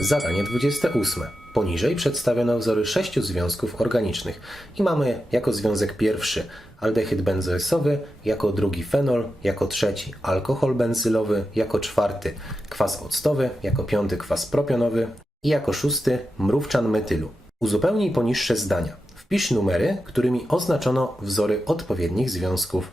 Zadanie 28. Poniżej przedstawiono wzory sześciu związków organicznych i mamy jako związek pierwszy aldehyd benzoesowy, jako drugi fenol, jako trzeci alkohol benzylowy, jako czwarty kwas octowy, jako piąty kwas propionowy i jako szósty mrówczan metylu. Uzupełnij poniższe zdania. Wpisz numery, którymi oznaczono wzory odpowiednich związków.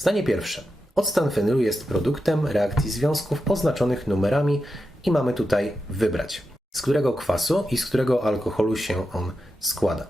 Zdanie pierwsze. Octan fenylu jest produktem reakcji związków oznaczonych numerami i mamy tutaj wybrać, z którego kwasu i z którego alkoholu się on składa.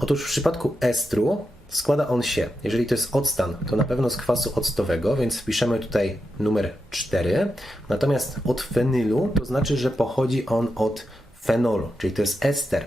Otóż w przypadku estru składa on się, jeżeli to jest octan, to na pewno z kwasu octowego, więc wpiszemy tutaj numer 4. Natomiast od fenylu to znaczy, że pochodzi on od fenolu, czyli to jest ester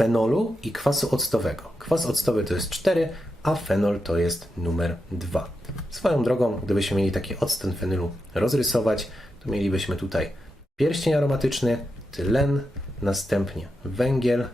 fenolu i kwasu octowego. Kwas octowy to jest 4, a fenol to jest numer 2. Swoją drogą, gdybyśmy mieli taki octen fenylu rozrysować, to mielibyśmy tutaj pierścień aromatyczny, tlen, następnie węgiel,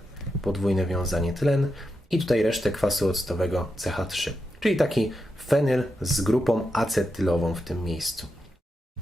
podwójne wiązanie tlen i tutaj resztę kwasu octowego CH3. Czyli taki fenyl z grupą acetylową w tym miejscu.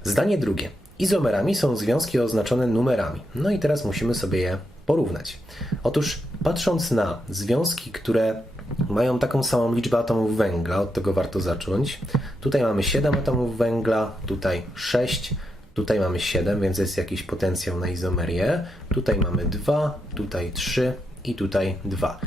Zdanie drugie. Izomerami są związki oznaczone numerami. No i teraz musimy sobie je porównać. Otóż patrząc na związki, które mają taką samą liczbę atomów węgla, od tego warto zacząć. Tutaj mamy 7 atomów węgla, tutaj 6, tutaj mamy 7, więc jest jakiś potencjał na izomerię. Tutaj mamy 2, tutaj 3 i tutaj 2.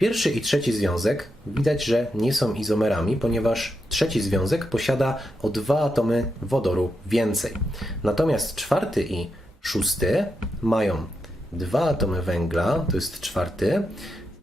Pierwszy i trzeci związek widać, że nie są izomerami, ponieważ trzeci związek posiada o dwa atomy wodoru więcej. Natomiast czwarty i szósty mają dwa atomy węgla, to jest czwarty,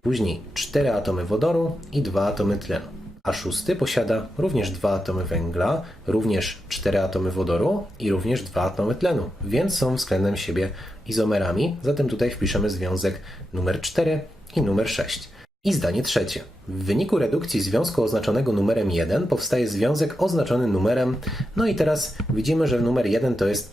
później cztery atomy wodoru i dwa atomy tlenu. A szósty posiada również dwa atomy węgla, również cztery atomy wodoru i również dwa atomy tlenu, więc są względem siebie izomerami. Zatem tutaj wpiszemy związek numer 4 i numer 6. I zdanie trzecie. W wyniku redukcji związku oznaczonego numerem 1 powstaje związek oznaczony numerem, no i teraz widzimy, że numer 1 to jest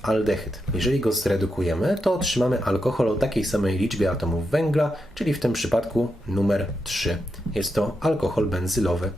aldehyd. Jeżeli go zredukujemy, to otrzymamy alkohol o takiej samej liczbie atomów węgla, czyli w tym przypadku numer 3. Jest to alkohol benzylowy.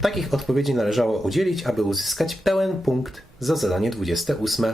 Takich odpowiedzi należało udzielić, aby uzyskać pełen punkt za zadanie 28.